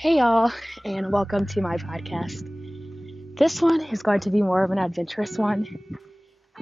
Hey, y'all, and welcome to my podcast. This one is going to be more of an adventurous one.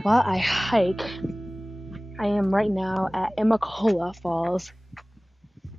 While I hike, I am right now at Amicalola Falls,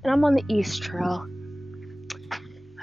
and I'm on the East Trail.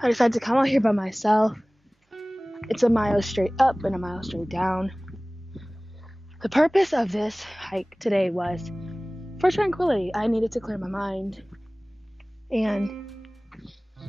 I decided to come out here by myself. It's a mile straight up and a mile straight down. The purpose of this hike today was for tranquility. I needed to clear my mind. And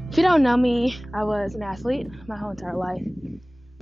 if you don't know me, I was an athlete my whole entire life.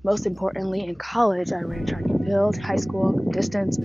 Most importantly, in college, I ran track and field, high school, distance.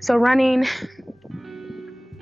So running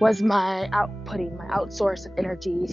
was my outputting, my outsource of energy,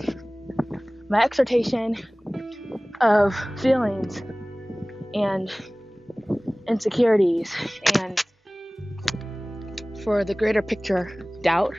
my exhortation of feelings and insecurities and for the greater picture doubt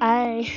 i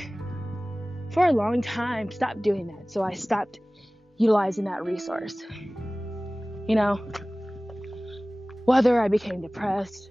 for a long time stopped doing that so i stopped utilizing that resource you know whether i became depressed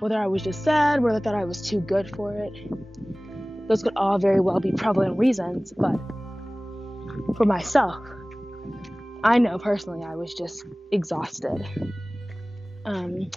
whether i was just sad whether i thought i was too good for it those could all very well be prevalent reasons but for myself I know personally I was just exhausted. Um,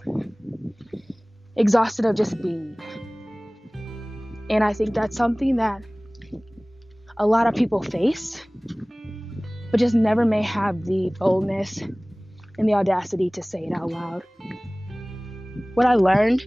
exhausted of just being. And I think that's something that a lot of people face, but just never may have the boldness and the audacity to say it out loud. What I learned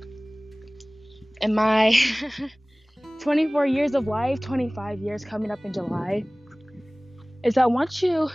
in my 24 years of life, 25 years coming up in July, is that once you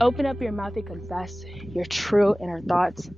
open up your mouth and confess your true inner thoughts,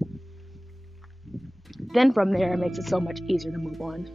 then from there it makes it so much easier to move on.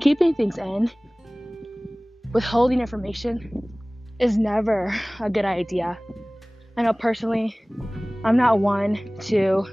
Keeping things in, withholding information, is never a good idea. I know personally, I'm not one to,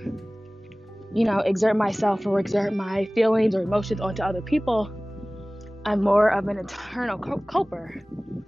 you know, exert myself or exert my feelings or emotions onto other people. I'm more of an internal coper.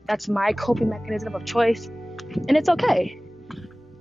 That's my coping mechanism of choice and it's okay.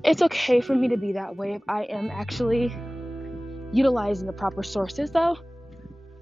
It's okay for me to be that way if I am actually utilizing the proper sources, though,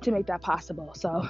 to make that possible. So,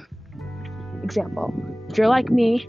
example, if you're like me,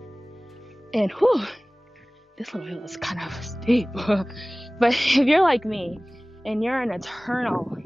and whew, this little hill is kind of steep, but if you're like me and you're an eternal,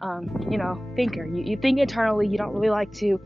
um, you know, thinker, you, you think eternally, you don't really like to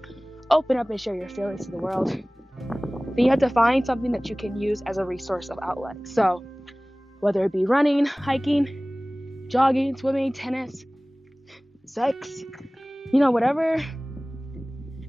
open up and share your feelings to the world then you have to find something that you can use as a resource of outlet. So, whether it be running, hiking, jogging, swimming, tennis, sex, you know, whatever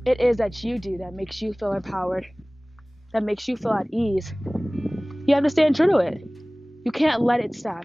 it is that you do that makes you feel empowered, that makes you feel at ease, you have to stand true to it. You can't let it stop.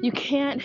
You can't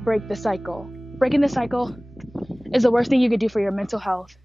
break the cycle. Breaking the cycle is the worst thing you could do for your mental health.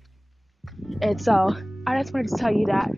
And so I just wanted to tell you that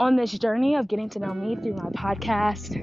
on this journey of getting to know me through my podcast,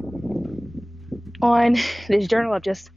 on this journal of just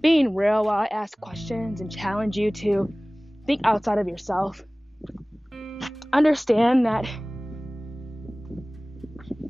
being real while I ask questions and challenge you to think outside of yourself. Understand that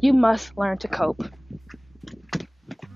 you must learn to cope.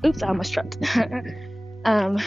Oops, I almost tripped. um,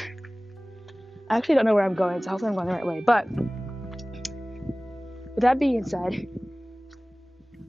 I actually don't know where I'm going, so hopefully I'm going the right way. But with that being said,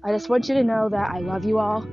I just want you to know that I love you all.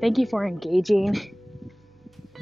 Thank you for engaging.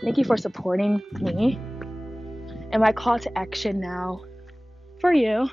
Thank you for supporting me. And my call to action now for you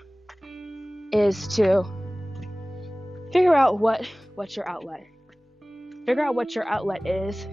is to figure out what what's your outlet. Figure out what your outlet is.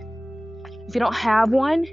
If you don't have one,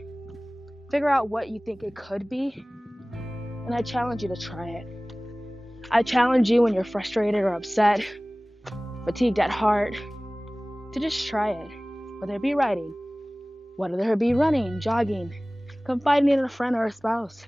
figure out what you think it could be. And I challenge you to try it. I challenge you when you're frustrated or upset fatigued at heart, to just try it. Whether it be writing, whether it be running, jogging, confiding in a friend or a spouse.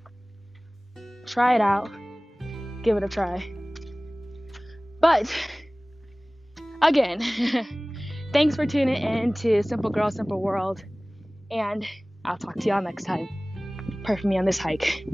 Try it out. Give it a try. But again, thanks for tuning in to Simple Girl, Simple World. And I'll talk to y'all next time. Pray for me on this hike.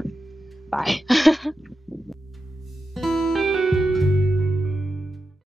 Bye.